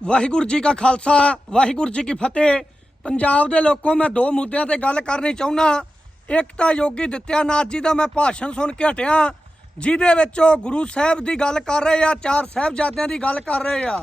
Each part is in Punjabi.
ਵਾਹਿਗੁਰੂ ਜੀ ਕਾ ਖਾਲਸਾ, ਵਾਹਿਗੁਰੂ ਜੀ ਕੀ ਫਤਿਹ। ਪੰਜਾਬ ਦੇ ਲੋਕੋ, ਮੈਂ ਦੋ ਮੁੱਦਿਆਂ ਤੇ ਗੱਲ ਕਰਨੀ ਚਾਹੁੰਦਾ ਇੱਕ ਤਾਂ ਯੋਗੀ ਦਿੱਤਿਆਨਾਥ ਜੀ ਦਾ ਮੈਂ ਭਾਸ਼ਣ ਸੁਣ ਕੇ ਹਟਿਆ, ਜਿਹਦੇ ਵਿੱਚ ਉਹ ਗੁਰੂ ਸਾਹਿਬ ਦੀ ਗੱਲ ਕਰ ਰਹੇ ਆ, ਚਾਰ ਸਾਹਿਬਜ਼ਾਦਿਆਂ ਦੀ ਗੱਲ ਕਰ ਰਹੇ ਆ।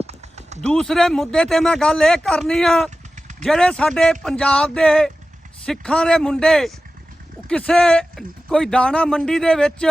ਦੂਸਰੇ ਮੁੱਦੇ ਤੇ ਮੈਂ ਗੱਲ ਇਹ ਕਰਨੀ ਆ, ਜਿਹੜੇ ਸਾਡੇ ਪੰਜਾਬ ਦੇ ਸਿੱਖਾਂ ਦੇ ਮੁੰਡੇ, ਕਿਸੇ ਕੋਈ ਦਾਣਾ ਮੰਡੀ ਦੇ ਵਿੱਚ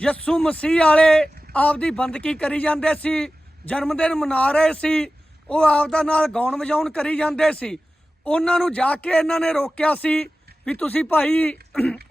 ਯੱਸੂ ਮਸੀਹ ਵਾਲੇ ਆਪਦੀ ਬੰਦਗੀ ਕਰੀ ਜਾਂਦੇ ਸੀ ਜਨਮ ਦਿਨ ਮਨਾ ਰਹੇ ਸੀ ਉਹ ਆਪਦਾ ਨਾਲ ਗਾਉਣ ਵਜਾਉਣ ਕਰੀ ਜਾਂਦੇ ਸੀ। ਉਹਨਾਂ ਨੂੰ ਜਾ ਕੇ ਇਹਨਾਂ ਨੇ ਰੋਕਿਆ ਸੀ ਵੀ ਤੁਸੀਂ ਭਾਈ,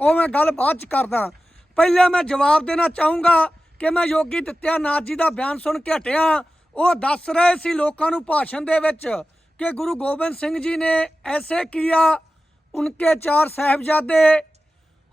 ਉਹ ਮੈਂ ਗੱਲ ਬਾਅਦ ਚ ਕਰਦਾ। ਪਹਿਲਾਂ ਮੈਂ ਜਵਾਬ ਦੇਣਾ ਚਾਹੂੰਗਾ ਕਿ ਮੈਂ ਯੋਗੀ ਦਿੱਤਿਆ ਨਾਥ ਜੀ ਦਾ ਬਿਆਨ ਸੁਣ ਕੇ ਹਟਿਆ। ਉਹ ਦੱਸ ਰਹੇ ਸੀ ਲੋਕਾਂ ਨੂੰ ਭਾਸ਼ਣ ਦੇ ਵਿੱਚ ਕਿ ਗੁਰੂ ਗੋਬਿੰਦ ਸਿੰਘ ਜੀ ਨੇ ਐਸੇ ਕੀਆ, ਉਨਕੇ ਚਾਰ ਸਾਹਿਬਜ਼ਾਦੇ।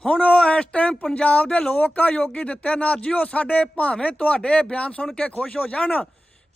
ਹੁਣ ਉਹ ਇਸ ਟਾਈਮ ਪੰਜਾਬ ਦੇ ਲੋਕ ਆ, ਯੋਗੀ ਦਿੱਤਿਆ ਨਾਥ ਜੀ, ਉਹ ਸਾਡੇ ਭਾਵੇਂ ਤੁਹਾਡੇ ਬਿਆਨ ਸੁਣ ਕੇ ਖੁਸ਼ ਹੋ ਜਾਣ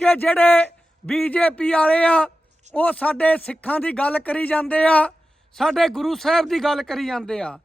ਕਿ ਜਿਹੜੇ ਬੀਜੇਪੀ ਵਾਲੇ ਆ, ਉਹ ਸਾਡੇ ਸਿੱਖਾਂ ਦੀ ਗੱਲ ਕਰੀ ਜਾਂਦੇ ਆ, ਸਾਡੇ ਗੁਰੂ ਸਾਹਿਬ ਦੀ ਗੱਲ ਕਰੀ ਜਾਂਦੇ ਆ।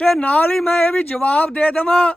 ਤੇ ਨਾਲ ਹੀ ਮੈਂ ਇਹ ਵੀ ਜਵਾਬ ਦੇ ਦੇਵਾਂ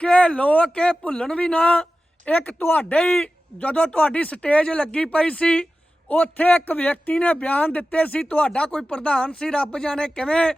ਕਿ ਲੋਕ ਇਹ ਭੁੱਲਣ ਵੀ ਨਾ, ਇੱਕ ਤੁਹਾਡੇ ਹੀ, ਜਦੋਂ ਤੁਹਾਡੀ ਸਟੇਜ ਲੱਗੀ ਪਈ ਸੀ, ਉੱਥੇ ਇੱਕ ਵਿਅਕਤੀ ਨੇ ਬਿਆਨ ਦਿੱਤੇ ਸੀ, ਤੁਹਾਡਾ ਕੋਈ ਪ੍ਰਧਾਨ ਸੀ, ਰੱਬ ਜਾਣੇ ਕਿਵੇਂ,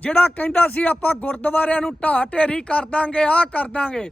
ਜਿਹੜਾ ਕਹਿੰਦਾ ਸੀ ਆਪਾਂ ਗੁਰਦੁਆਰਿਆਂ ਨੂੰ ਢਾਹ ਢੇਰੀ ਕਰ ਦਾਂਗੇ, ਆਹ ਕਰ ਦਾਂਗੇ।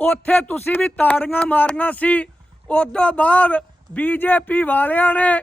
ਉੱਥੇ ਤੁਸੀਂ ਵੀ ਤਾੜੀਆਂ ਮਾਰੀਆਂ ਸੀ, ਉਦੋਂ ਬਾਅਦ ਬੀਜੇਪੀ ਵਾਲਿਆਂ ਨੇ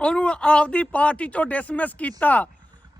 ਉਹਨੂੰ ਆਪਦੀ ਪਾਰਟੀ ਚੋਂ ਡਿਸਮਿਸ ਕੀਤਾ।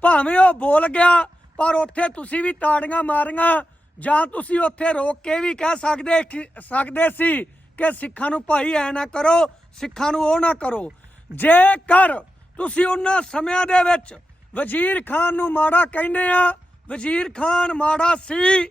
ਭਾਵੇਂ ਉਹ ਬੋਲ ਗਿਆ, ਪਰ ਉੱਥੇ ਤੁਸੀਂ ਵੀ ਤਾੜੀਆਂ ਮਾਰੀਆਂ, ਜਾਂ ਤੁਸੀਂ ਉੱਥੇ ਰੋਕ ਕੇ ਵੀ ਕਹਿ ਸਕਦੇ ਕਿ- ਸਕਦੇ ਸੀ ਕਿ ਸਿੱਖਾਂ ਨੂੰ ਭਾਈ ਐ ਨਾ ਕਰੋ, ਸਿੱਖਾਂ ਨੂੰ ਉਹ ਨਾ ਕਰੋ। ਜੇਕਰ ਤੁਸੀਂ ਉਹਨਾਂ ਸਮਿਆਂ ਦੇ ਵਿੱਚ ਵਜ਼ੀਰ ਖਾਨ ਨੂੰ ਮਾੜਾ ਕਹਿੰਦੇ ਆ, ਵਜ਼ੀਰ ਖਾਨ ਮਾੜਾ ਸੀ,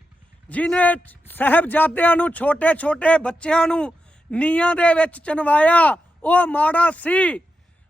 ਜਿਨੇ ਸਹਿਬਜ਼ਾਦਿਆਂ ਨੂੰ ਛੋਟੇ ਛੋਟੇ ਬੱਚਿਆਂ ਨੂੰ ਨੀਆਂ ਦੇ ਵਿੱਚ ਚਨਵਾਇਆ, ਉਹ ਮਾੜਾ ਸੀ।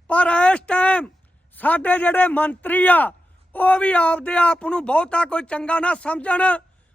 ਪਰ ਇਸ ਟਾਈਮ ਸਾਡੇ ਜਿਹੜੇ ਮੰਤਰੀ ਆ, ਉਹ ਵੀ ਆਪਦੇ ਆਪ ਨੂੰ ਬਹੁਤਾ ਕੋਈ ਚੰਗਾ ਨਾ ਸਮਝਣ।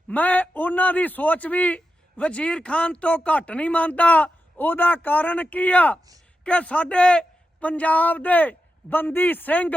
ਮੈਂ ਉਹਨਾਂ ਦੀ ਸੋਚ ਵੀ ਵਜ਼ੀਰ ਖਾਨ ਤੋਂ ਘੱਟ ਨਹੀਂ ਮੰਨਦਾ। ਉਹਦਾ ਕਾਰਨ ਕੀ ਆ? ਕਿ ਸਾਡੇ ਪੰਜਾਬ ਦੇ ਬੰਦੀ ਸਿੰਘ,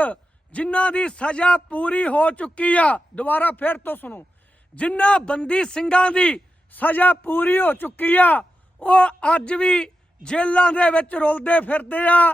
ਜਿਨ੍ਹਾਂ ਦੀ ਸਜ਼ਾ ਪੂਰੀ ਹੋ ਚੁੱਕੀ ਆ, ਦੁਬਾਰਾ ਫਿਰ ਤੋਂ ਸੁਣੋ। ਜਿਨ੍ਹਾਂ ਬੰਦੀ ਸਿੰਘਾਂ ਦੀ ਸਜ਼ਾ ਪੂਰੀ ਹੋ ਚੁੱਕੀ ਆ ਉਹ ਅੱਜ ਵੀ ਜੇਲ੍ਹਾਂ ਦੇ ਵਿੱਚ ਰੁਲਦੇ ਫਿਰਦੇ ਆ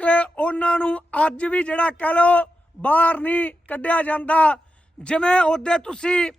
ਤੇ ਉਹਨਾਂ ਨੂੰ ਅੱਜ ਵੀ ਜਿਹੜਾ ਕਹਿ ਲੋ ਬਾਹਰ ਨਹੀਂ ਕੱਢਿਆ ਜਾਂਦਾ। ਜਿਵੇਂ ਉਹਦੇ ਤੁਸੀਂ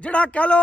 ਜਿਹੜਾ ਕਹਿ ਲੋ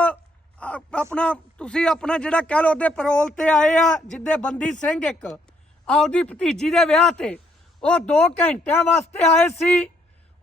ਆਪਣਾ ਤੁਸੀਂ ਆਪਣਾ ਜਿਹੜਾ ਕਹਿ ਲੋ ਉਹਦੇ ਪੈਰੋਲ ਤੇ ਆਏ ਆ, ਜਿੱਦੇ ਬੰਦੀ ਸਿੰਘ ਇੱਕ ਆਪਦੀ ਭਤੀਜੀ ਦੇ ਵਿਆਹ ਤੇ ਉਹ 2 ਘੰਟਿਆਂ ਵਾਸਤੇ ਆਏ ਸੀ।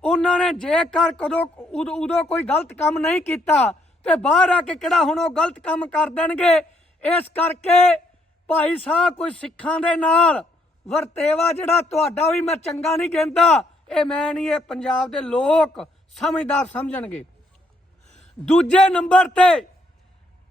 ਉਹਨਾਂ ਨੇ ਜੇਕਰ ਕਦੋਂ ਉਦੋਂ ਉਦੋਂ ਕੋਈ ਗਲਤ ਕੰਮ ਨਹੀਂ ਕੀਤਾ ਤੇ ਬਾਹਰ ਆ ਕੇ ਕਿਹੜਾ ਹੁਣ ਉਹ ਗਲਤ ਕੰਮ ਕਰ ਦੇਣਗੇ? ਇਸ ਕਰਕੇ ਭਾਈ ਸਾਹਿਬ ਕੋਈ ਸਿੱਖਾਂ ਦੇ ਨਾਲ ਵਰਤੇਵਾ ਜਿਹੜਾ ਤੁਹਾਡਾ ਵੀ ਮੈਂ ਚੰਗਾ ਨਹੀਂ ਕਹਿੰਦਾ ਇਹ ਮੈਂ ਨਹੀਂ, ਇਹ ਪੰਜਾਬ ਦੇ ਲੋਕ ਸਮਝਦਾਰ ਸਮਝਣਗੇ। ਦੂਜੇ ਨੰਬਰ ਤੇ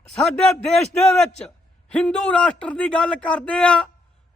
ਸਾਡੇ ਦੇਸ਼ ਦੇ ਵਿੱਚ ਹਿੰਦੂ ਰਾਸ਼ਟਰ ਦੀ ਗੱਲ ਕਰਦੇ ਆ,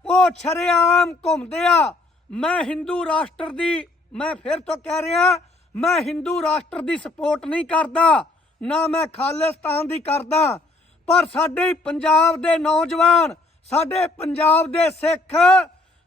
ਉਹ ਛਰੇਆਮ ਘੁੰਮਦੇ ਆ। ਮੈਂ ਹਿੰਦੂ ਰਾਸ਼ਟਰ ਦੀ, ਮੈਂ ਫਿਰ ਤੋਂ ਕਹਿ ਰਿਹਾ, ਮੈਂ ਹਿੰਦੂ ਰਾਸ਼ਟਰ ਦੀ ਸਪੋਰਟ ਨਹੀਂ ਕਰਦਾ, ਨਾ ਮੈਂ ਖਾਲਿਸਤਾਨ ਦੀ ਕਰਦਾ। ਪਰ ਸਾਡੇ ਪੰਜਾਬ ਦੇ ਨੌਜਵਾਨ, ਸਾਡੇ ਪੰਜਾਬ ਦੇ ਸਿੱਖ,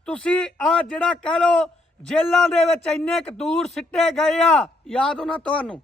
ਤੁਸੀਂ ਆ ਜਿਹੜਾ ਕਹਿ ਲੋ ਜੇਲ੍ਹਾਂ ਦੇ ਵਿੱਚ ਇੰਨੇ ਕੁ ਦੂਰ ਸਿੱਟੇ ਗਏ ਆ, ਯਾਦ ਹੋਣਾ ਤੁਹਾਨੂੰ?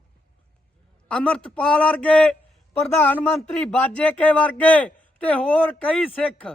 ਅਮਰਤਪਾਲ ਵਰਗੇ, ਪ੍ਰਧਾਨ ਮੰਤਰੀ ਬਾਜੇ ਕੇ ਵਰਗੇ ਤੇ ਹੋਰ ਕਈ ਸਿੱਖ,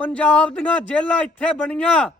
ਪੰਜਾਬ ਦੀਆਂ ਜੇਲ੍ਹਾਂ ਇੱਥੇ ਬਣੀਆਂ,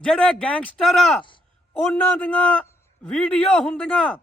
ਜਿਹੜੇ ਗੈਂਗਸਟਰ ਆ, ਉਹਨਾਂ ਦੀਆਂ ਵੀਡੀਓ ਹੁੰਦੀਆਂ।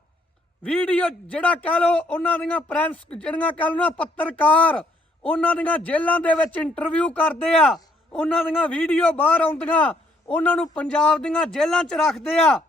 ਵੀਡੀਓ ਜਿਹੜਾ ਕਹਿ ਲੋ ਉਹਨਾਂ ਦੀਆਂ ਪ੍ਰੈਸ ਜਿਹੜੀਆਂ ਕਹਿ ਲੋ ਨਾ ਪੱਤਰਕਾਰ ਉਹਨਾਂ ਦੀਆਂ ਜੇਲ੍ਹਾਂ ਦੇ ਵਿੱਚ ਇੰਟਰਵਿਊ ਕਰਦੇ ਆ। ਉਹਨਾਂ ਦੀਆਂ ਵੀਡੀਓ ਬਾਹਰ ਆਉਂਦੀਆਂ। ਉਹਨਾਂ ਨੂੰ ਪੰਜਾਬ ਦੀਆਂ ਜੇਲ੍ਹਾਂ 'ਚ ਰੱਖਦੇ ਆ।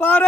ਪਰ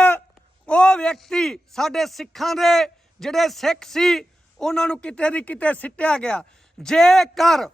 ਉਹ ਵਿਅਕਤੀ ਸਾਡੇ ਸਿੱਖਾਂ ਦੇ ਜਿਹੜੇ ਸਿੱਖ ਸੀ, ਉਹਨਾਂ ਨੂੰ ਕਿਤੇ ਦੀ ਕਿਤੇ ਸਿੱਟਿਆ ਗਿਆ। ਜੇਕਰ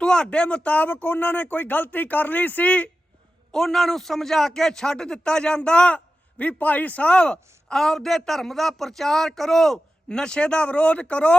ਤੁਹਾਡੇ ਮੁਤਾਬਕ ਉਹਨਾਂ ਨੇ ਕੋਈ ਗਲਤੀ ਕਰ ਲਈ ਸੀ, ਉਹਨਾਂ ਨੂੰ ਸਮਝਾ ਕੇ ਛੱਡ ਦਿੱਤਾ ਜਾਂਦਾ ਵੀ ਭਾਈ ਸਾਹਿਬ, ਆਪਦੇ ਧਰਮ ਦਾ ਪ੍ਰਚਾਰ ਕਰੋ, ਨਸ਼ੇ ਦਾ ਵਿਰੋਧ ਕਰੋ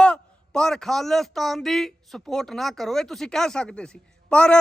ਪਰ ਖਾਲਿਸਤਾਨ ਦੀ ਸਪੋਰਟ ਨਾ ਕਰੋ, ਇਹ ਤੁਸੀਂ ਕਹਿ ਸਕਦੇ ਸੀ। ਪਰ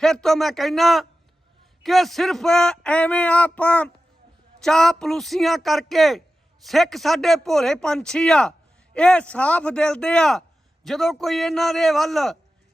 ਫਿਰ ਤੋਂ ਮੈਂ ਕਹਿਣਾ ਕਿ ਸਿਰਫ ਐਵੇਂ ਆਪਾਂ ਚਾਪਲੂਸੀਆਂ ਕਰਕੇ ਸਿੱਖ ਸਾਡੇ ਭੋਲੇ ਪੰਛੀ ਆ, ਇਹ ਸਾਫ਼ ਦਿਲ ਦੇ ਆ। ਜਦੋਂ ਕੋਈ ਇਹਨਾਂ ਦੇ ਵੱਲ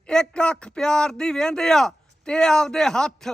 ਇੱਕ ਅੱਖ ਪਿਆਰ ਦੀ ਵੇਂਦੇ ਆ ਤੇ ਆਪਦੇ ਹੱਥ,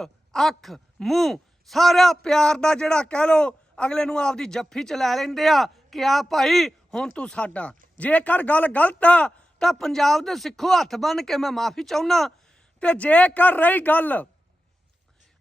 ਅੱਖ, ਮੂੰਹ, ਸਾਰਾ ਪਿਆਰ ਦਾ ਜਿਹੜਾ ਕਹਿ ਲੋ ਅਗਲੇ ਨੂੰ ਆਪਦੀ ਜੱਫੀ ਚ ਲੈ ਲੈਂਦੇ ਆ ਕਿ ਆ ਭਾਈ, ਹੁਣ ਤੂੰ ਸਾਡਾ। ਜੇਕਰ ਗੱਲ ਗਲਤ ਆ, ਤਾਂ ਪੰਜਾਬ ਦੇ ਸਿੱਖੋ ਹੱਥ ਬੰਨ ਕੇ ਮੈਂ ਮਾਫੀ ਚਾਹੁੰਨਾ। ਤੇ ਜੇਕਰ ਰਹੀ ਗੱਲ,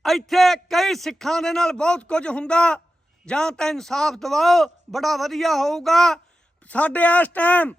ਇੱਥੇ ਕਈ ਸਿੱਖਾਂ ਦੇ ਨਾਲ ਬਹੁਤ ਕੁਝ ਹੁੰਦਾ, ਜਾਂ ਤਾਂ ਇਨਸਾਫ ਦਿਵਾਓ, ਬੜਾ ਵਧੀਆ ਹੋਊਗਾ। ਸਾਡੇ ਇਸ ਟਾਈਮ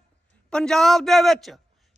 ਪੰਜਾਬ ਦੇ ਵਿੱਚ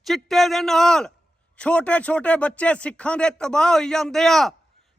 ਚਿੱਟੇ ਦੇ ਨਾਲ ਛੋਟੇ ਛੋਟੇ ਬੱਚੇ ਸਿੱਖਾਂ ਦੇ ਤਬਾਹ ਹੋਈ ਜਾਂਦੇ ਆ।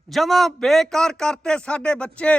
ਜਮਾਂ ਬੇਕਾਰ ਕਰਤੇ ਸਾਡੇ ਬੱਚੇ।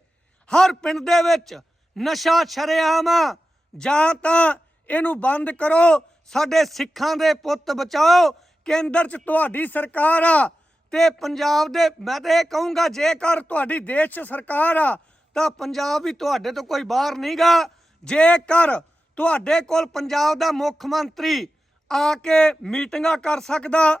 ਹਰ ਪਿੰਡ ਦੇ ਵਿੱਚ ਨਸ਼ਾ ਛਰੇਆਮ ਆ, ਜਾਂ ਤਾਂ ਇਹਨੂੰ ਬੰਦ ਕਰੋ। ਸਾਡੇ ਸਿੱਖਾਂ ਦੇ ਪੁੱਤ ਬਚਾਓ। ਕੇਂਦਰ 'ਚ ਤੁਹਾਡੀ ਸਰਕਾਰ ਆ ਤੇ ਪੰਜਾਬ ਦੇ, ਮੈਂ ਤਾਂ ਇਹ ਕਹੂੰਗਾ, ਜੇਕਰ ਤੁਹਾਡੀ ਦੇਸ਼ 'ਚ ਸਰਕਾਰ ਆ, ਤਾਂ ਪੰਜਾਬ ਵੀ ਤੁਹਾਡੇ ਤੋਂ ਕੋਈ ਬਾਹਰ ਨਹੀਂਗਾ। ਜੇਕਰ ਤੁਹਾਡੇ ਕੋਲ ਪੰਜਾਬ ਦਾ ਮੁੱਖ ਮੰਤਰੀ ਆ ਕੇ ਮੀਟਿੰਗਾਂ ਕਰ ਸਕਦਾ,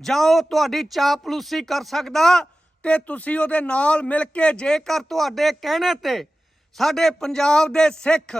ਜਾਂ ਉਹ ਤੁਹਾਡੀ ਚਾਪਲੂਸੀ ਕਰ ਸਕਦਾ, ਤੇ ਤੁਸੀਂ ਉਹਦੇ ਨਾਲ ਮਿਲ ਕੇ ਜੇਕਰ ਤੁਹਾਡੇ ਕਹਿਣੇ ਤੇ ਸਾਡੇ ਪੰਜਾਬ ਦੇ ਸਿੱਖ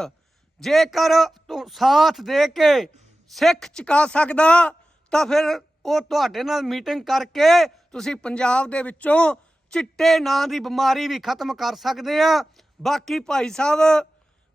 ਜੇਕਰ ਤੂੰ ਸਾਥ ਦੇ ਕੇ ਸਿੱਖ ਚੁਕਾ ਸਕਦਾ, ਤਾਂ ਫਿਰ ਉਹ ਤੁਹਾਡੇ ਨਾਲ ਮੀਟਿੰਗ ਕਰਕੇ ਤੁਸੀਂ ਪੰਜਾਬ ਦੇ ਵਿੱਚੋਂ ਚਿੱਟੇ ਨਾਂ ਦੀ ਬਿਮਾਰੀ ਵੀ ਖਤਮ ਕਰ ਸਕਦੇ ਆ। ਬਾਕੀ ਭਾਈ ਸਾਹਿਬ,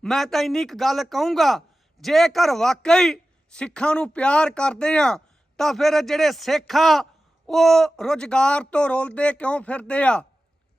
ਮੈਂ ਤਾਂ ਇੰਨੀ ਕੁ ਗੱਲ ਕਹੂੰਗਾ, ਜੇਕਰ ਵਾਕਈ ਸਿੱਖਾਂ ਨੂੰ ਪਿਆਰ ਕਰਦੇ ਆ, ਤਾਂ ਫਿਰ ਜਿਹੜੇ ਸਿੱਖ ਆ, ਉਹ ਰੋਜ਼ਗਾਰ ਤੋਂ ਰੋਲਦੇ ਕਿਉਂ ਫਿਰਦੇ ਆ?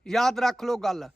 ਯਾਦ ਰੱਖ ਲਓ ਗੱਲ।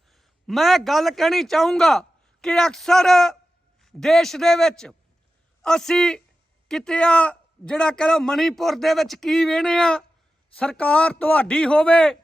ਮੈਂ ਗੱਲ ਕਹਿਣੀ ਚਾਹੂੰਗਾ ਕਿ ਅਕਸਰ ਦੇਸ਼ ਦੇ ਵਿੱਚ ਅਸੀਂ ਕਿਤੇ ਆ ਜਿਹੜਾ ਕਹਿੰਦਾ ਮਣੀਪੁਰ ਦੇ ਵਿੱਚ ਕੀ ਵੇਣੇ ਆ, ਸਰਕਾਰ ਤੁਹਾਡੀ ਹੋਵੇ,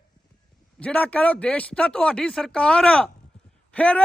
ਜਿਹੜਾ ਕਹ ਲੋ ਦੇਸ਼ ਤਾਂ ਤੁਹਾਡੀ ਸਰਕਾਰ ਆ, ਫਿਰ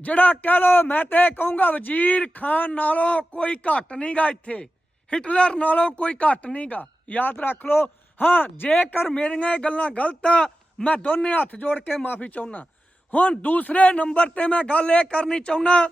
ਜਿਹੜਾ ਕਹ ਲੋ ਮੈਂ ਤੇ ਇਹ ਕਹੂੰਗਾ ਵਜ਼ੀਰ ਖਾਨ ਨਾਲੋਂ ਕੋਈ ਘੱਟ ਨਹੀਂਗਾ ਇੱਥੇ, ਹਿਟਲਰ ਨਾਲੋਂ ਕੋਈ ਘੱਟ ਨਹੀਂਗਾ ਯਾਦ ਰੱਖ ਲੋ ਹਾਂ, ਜੇਕਰ ਮੇਰੀਆਂ ਇਹ ਗੱਲਾਂ ਗਲਤ ਆ, ਮੈਂ ਦੋਨੇ ਹੱਥ ਜੋੜ ਕੇ ਮਾਫੀ ਚਾਹੁੰਦਾ। ਹੁਣ ਦੂਸਰੇ ਨੰਬਰ ਤੇ ਮੈਂ ਗੱਲ ਇਹ ਕਰਨੀ ਚਾਹੁੰਦਾ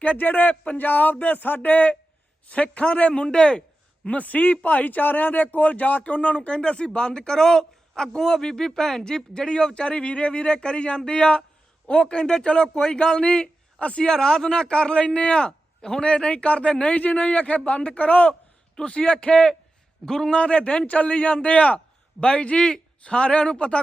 ਕਿ ਜਿਹੜੇ ਪੰਜਾਬ ਦੇ ਸਾਡੇ ਸਿੱਖਾਂ ਦੇ ਮੁੰਡੇ ਮਸੀਹ ਭਾਈਚਾਰਿਆਂ ਦੇ ਕੋਲ ਜਾ ਕੇ ਉਹਨਾਂ ਨੂੰ ਕਹਿੰਦੇ ਸੀ, ਬੰਦ ਕਰੋ। ਅੱਗੋਂ ਉਹ ਬੀਬੀ ਭੈਣ ਜੀ, ਜਿਹੜੀ ਉਹ ਵਿਚਾਰੀ ਵੀਰੇ ਵੀਰੇ ਕਰੀ ਜਾਂਦੀ ਆ, ਉਹ ਕਹਿੰਦੇ, ਚਲੋ ਕੋਈ ਗੱਲ ਨਹੀਂ, ਅਸੀਂ ਆਰਾਧਨਾ ਕਰ ਲੈਨੇ ਆ। ਹੁਣ ਇਹ ਨਹੀਂ ਕਰਦੇ, ਨਹੀਂ ਜੀ, ਨਹੀਂ ਆਖੇ ਬੰਦ ਕਰੋ। ਤੁਸੀਂ ਆਖੇ ਗੁਰੂਆਂ ਦੇ ਦਿਨ ਚੱਲੀ ਜਾਂਦੇ ਆ। ਬਾਈ ਜੀ, ਸਾਰਿਆਂ ਨੂੰ ਪਤਾ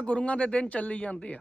ਗੁਰੂਆਂ ਦੇ ਦਿਨ ਚੱਲੀ ਜਾਂਦੇ ਆ।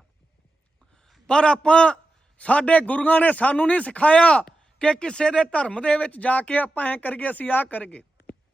ਪਰ ਆਪਾਂ ਸਾਡੇ ਗੁਰੂਆਂ ਨੇ ਸਾਨੂੰ ਨਹੀਂ ਸਿਖਾਇਆ। ਕਿ ਕਿਸੇ ਦੇ ਧਰਮ ਦੇ ਵਿੱਚ ਜਾ ਕੇ ਆਪਾਂ ਐ ਕਰਗੇ ਅਸੀਂ ਆਹ ਕਰਗੇ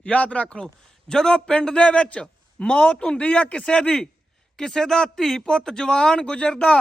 ਯਾਦ ਰੱਖ ਲਓ, ਜਦੋਂ ਪਿੰਡ ਦੇ ਵਿੱਚ ਮੌਤ ਹੁੰਦੀ ਆ ਕਿਸੇ ਦੀ, ਕਿਸੇ ਦਾ ਧੀ ਪੁੱਤ ਜਵਾਨ ਗੁਜ਼ਰਦਾ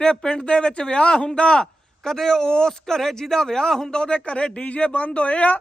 ਤੇ ਪਿੰਡ ਦੇ ਵਿੱਚ ਵਿਆਹ ਹੁੰਦਾ, ਕਦੇ ਉਸ ਘਰੇ ਜਿਹਦਾ ਵਿਆਹ ਹੁੰਦਾ, ਉਹਦੇ ਘਰੇ ਡੀਜੇ ਬੰਦ ਹੋਏ ਆ,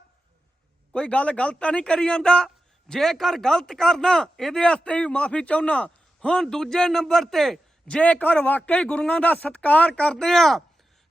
ਕੋਈ ਗੱਲ ਗਲਤ ਤਾਂ ਨਹੀਂ ਕਰੀ ਜਾਂਦਾ। ਜੇਕਰ ਗਲਤ ਕਰਦਾ ਇਹਦੇ ਵਾਸਤੇ ਵੀ ਮਾਫੀ ਚਾਹੁੰਨਾ। ਹੁਣ ਦੂਜੇ ਨੰਬਰ ਤੇ ਜੇਕਰ ਵਾਕਈ ਗੁਰੂਆਂ ਦਾ ਸਤਿਕਾਰ ਕਰਦੇ ਆ,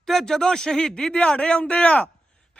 ਤੇ ਜਦੋਂ ਸ਼ਹੀਦੀ ਦਿਹਾੜੇ ਆਉਂਦੇ ਆ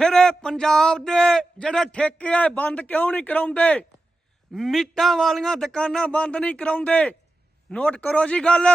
ਫਿਰ ਇਹ ਪੰਜਾਬ ਦੇ ਜਿਹੜੇ ਠੇਕੇ ਆ ਬੰਦ ਕਿਉਂ ਨਹੀਂ ਕਰਾਉਂਦੇ? ਮੀਟਾਂ ਵਾਲੀਆਂ ਦੁਕਾਨਾਂ ਬੰਦ ਨਹੀਂ ਕਰਾਉਂਦੇ। ਨੋਟ ਕਰੋ ਜੀ ਗੱਲ,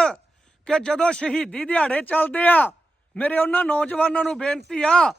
ਕਿ ਜਦੋਂ ਸ਼ਹੀਦੀ ਦਿਹਾੜੇ ਚੱਲਦੇ ਆ, ਮੇਰੇ ਉਹਨਾਂ ਨੌਜਵਾਨਾਂ ਨੂੰ ਬੇਨਤੀ ਆ,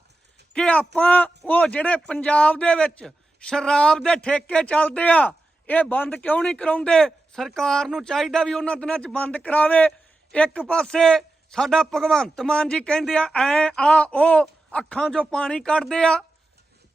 ਕਿ ਆਪਾਂ ਉਹ ਜਿਹੜੇ ਪੰਜਾਬ ਦੇ ਵਿੱਚ ਸ਼ਰਾਬ ਦੇ ਠੇਕੇ ਚੱਲਦੇ ਆ, ਇਹ ਬੰਦ ਕਿਉਂ ਨਹੀਂ ਕਰਾਉਂਦੇ? ਸਰਕਾਰ ਨੂੰ ਚਾਹੀਦਾ ਵੀ ਉਹਨਾਂ ਦਿਨਾਂ 'ਚ ਬੰਦ ਕਰਾਵੇ। ਇੱਕ ਪਾਸੇ ਸਾਡਾ ਭਗਵੰਤ ਮਾਨ ਜੀ ਕਹਿੰਦੇ ਆ, ਐ ਆ, ਉਹ ਅੱਖਾਂ 'ਚੋਂ ਪਾਣੀ ਕੱਢਦੇ ਆ।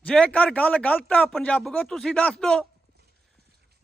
ਜੇਕਰ ਗੱਲ ਗਲਤ ਆ ਪੰਜਾਬੀਓ ਤੁਸੀਂ ਦੱਸ ਦਿਓ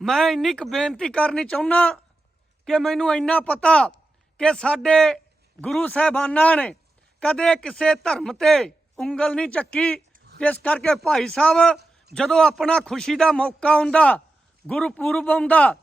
ਮੈਂ ਇੰਨੀ ਕੁ ਬੇਨਤੀ ਕਰਨੀ ਚਾਹੁੰਦਾ ਕਿ ਮੈਨੂੰ ਇੰਨਾ ਪਤਾ ਕਿ ਸਾਡੇ ਗੁਰੂ ਸਾਹਿਬਾਨਾਂ ਨੇ ਕਦੇ ਕਿਸੇ ਧਰਮ ਤੇ ਉਂਗਲ ਨਹੀਂ ਚੱਕੀ। ਇਸ ਕਰਕੇ ਭਾਈ ਸਾਹਿਬ, ਜਦੋਂ ਆਪਣਾ ਖੁਸ਼ੀ ਦਾ ਮੌਕਾ ਹੁੰਦਾ, ਗੁਰਪੁਰਬ ਆਉਂਦਾ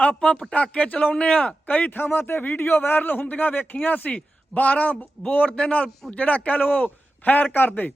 ਆਪਾਂ ਪਟਾਕੇ ਚਲਾਉਂਦੇ ਆ। ਕਈ ਥਾਵਾਂ ਤੇ ਵੀਡੀਓ ਵਾਇਰਲ ਹੁੰਦੀਆਂ ਵੇਖੀਆਂ ਸੀ। 12 ਬੋਰ ਦੇ ਨਾਲ ਜਿਹੜਾ ਕਹਿ ਲਓ ਫੈਰ ਕਰਦੇ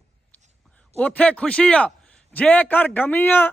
ਉੱਥੇ ਖੁਸ਼ੀ ਆ। ਜੇਕਰ ਗਮੀ ਆ,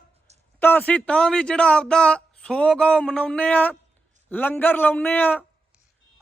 ਤਾਂ ਅਸੀਂ ਤਾਂ ਵੀ ਜਿਹੜਾ ਆਪਦਾ ਸੋਗ ਆ, ਉਹ ਮਨਾਉਨੇ ਆ, ਲੰਗਰ ਲਾਉਨੇ ਆ।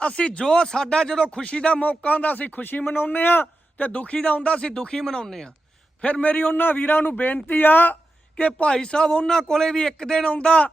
ਅਸੀਂ ਜੋ ਸਾਡਾ ਜਦੋਂ ਖੁਸ਼ੀ ਦਾ ਮੌਕਾ ਹੁੰਦਾ ਅਸੀਂ ਖੁਸ਼ੀ ਮਨਾਉਨੇ ਆ ਤੇ ਦੁਖੀ ਦਾ ਹੁੰਦਾ, ਅਸੀਂ ਦੁਖੀ ਮਨਾਉਨੇ ਆ। ਫਿਰ ਮੇਰੀ ਉਹਨਾਂ ਵੀਰਾਂ ਨੂੰ ਬੇਨਤੀ ਆ ਕਿ ਭਾਈ ਸਾਹਿਬ ਉਹਨਾਂ ਕੋਲੇ ਵੀ ਇੱਕ ਦਿਨ ਆਉਂਦਾ।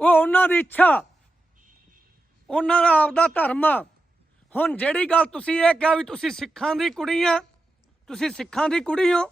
ਉਹ ਉਹਨਾਂ ਦੀ ਇੱਛਾ। ਉਹਨਾਂ ਦਾ ਆਪਦਾ ਧਰਮ ਆ। ਹੁਣ ਜਿਹੜੀ ਗੱਲ ਤੁਸੀਂ ਇਹ ਕਿਹਾ ਵੀ ਤੁਸੀਂ ਸਿੱਖਾਂ ਦੀ ਕੁੜੀ ਆ ਤੁਸੀਂ ਸਿੱਖਾਂ ਦੀ ਕੁੜੀ ਹੋ।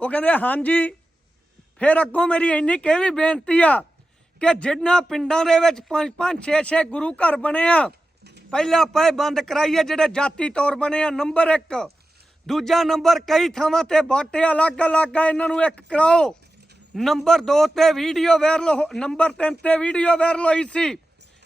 ਉਹ ਕਹਿੰਦੇ, ਹਾਂਜੀ। ਫਿਰ ਅੱਗੋਂ ਮੇਰੀ ਇੰਨੀ ਕਿ ਵੀ ਬੇਨਤੀ ਆ ਕਿ ਜਿੰਨਾ ਪਿੰਡਾਂ ਦੇ ਵਿੱਚ ਪੰਜ ਪੰਜ 6 6 ਗੁਰੂ ਘਰ ਬਣੇ ਆ, ਪਹਿਲਾਂ ਆਪਾਂ ਇਹ ਬੰਦ ਕਰਾਈਏ, ਜਿਹੜੇ ਜਾਤੀ ਤੌਰ ਬਣੇ ਆ, ਨੰਬਰ 1 ਦੂਜਾ ਨੰਬਰ, ਕਈ ਥਾਵਾਂ ਤੇ ਬਾਟੇ ਅਲੱਗ-ਅਲੱਗ ਆ, ਇਹਨਾਂ ਨੂੰ ਇੱਕ ਕਰਾਓ। ਨੰਬਰ 2 ਤੇ ਵੀਡੀਓ ਵਾਇਰਲ ਹੋ- ਨੰਬਰ 3 ਤੇ ਵੀਡੀਓ ਵਾਇਰਲ ਹੋਈ ਸੀ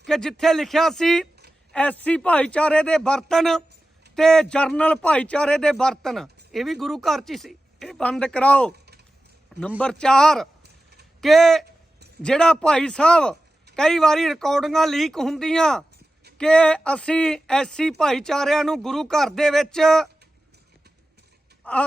ਕਿ ਜਿੱਥੇ ਲਿਖਿਆ ਸੀ ਐਸਸੀ ਭਾਈਚਾਰੇ ਦੇ ਬਰਤਨ ਤੇ ਜਰਨਲ ਭਾਈਚਾਰੇ ਦੇ ਬਰਤਨ। ਇਹ ਵੀ ਗੁਰੂ ਘਰ 'ਚ ਹੀ ਸੀ। ਇਹ ਬੰਦ ਕਰਾਓ। ਨੰਬਰ 4 ਕਿ ਜਿਹੜਾ ਭਾਈ ਸਾਹਿਬ ਕਈ ਵਾਰੀ ਰਿਕਾਰਡਿੰਗਾਂ ਲੀਕ ਹੁੰਦੀਆਂ, ਕਿ ਅਸੀਂ ਐਸੀ ਭਾਈਚਾਰਿਆਂ ਨੂੰ ਗੁਰੂ ਘਰ ਦੇ ਵਿੱਚ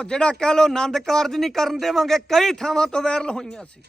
ਜਿਹੜਾ ਕਹਿ ਲੋ ਆਨੰਦ ਕਾਰਜ ਨਹੀਂ ਕਰਨ ਦੇਵਾਂਗੇ, ਕਈ ਥਾਵਾਂ ਤੋਂ ਵਾਇਰਲ ਹੋਈਆਂ ਸੀ।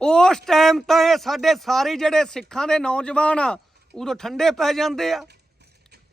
ਉਸ ਟਾਈਮ ਤਾਂ ਇਹ ਸਾਡੇ ਸਾਰੇ ਜਿਹੜੇ ਸਿੱਖਾਂ ਦੇ ਨੌਜਵਾਨ ਆ, ਉਦੋਂ ਠੰਡੇ ਪੈ ਜਾਂਦੇ ਆ।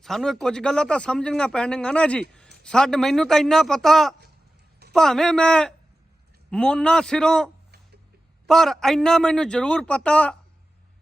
ਸਾਨੂੰ ਇਹ ਕੁਝ ਗੱਲਾਂ ਤਾਂ ਸਮਝਣੀਆਂ ਪੈਣਗੀਆਂ ਨਾ ਜੀ। ਸਾਡ, ਮੈਨੂੰ ਤਾਂ ਇੰਨਾ ਪਤਾ, ਭਾਵੇਂ ਮੈਂ ਮੋਨਾ ਸਿਰੋਂ, ਪਰ ਇੰਨਾ ਮੈਨੂੰ ਜ਼ਰੂਰ ਪਤਾ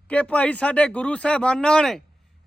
ਕਿ ਭਾਈ ਸਾਡੇ ਗੁਰੂ ਸਾਹਿਬਾਨਾਂ ਨੇ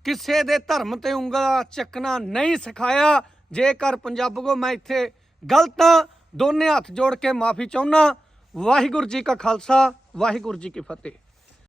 ਕਿਸੇ ਦੇ ਧਰਮ ਤੇ ਉਂਗਲਾ ਚੱਕਣਾ ਨਹੀਂ ਸਿਖਾਇਆ। ਜੇਕਰ ਪੰਜਾਬੋ ਮੈਂ ਇੱਥੇ ਗਲਤ ਹਾਂ, ਦੋਨੇ ਹੱਥ ਜੋੜ ਕੇ ਮਾਫੀ ਚਾਹੁੰਦਾ। ਵਾਹਿਗੁਰੂ ਜੀ ਕਾ ਖਾਲਸਾ, ਵਾਹਿਗੁਰੂ ਜੀ ਕੀ ਫਤਿਹ।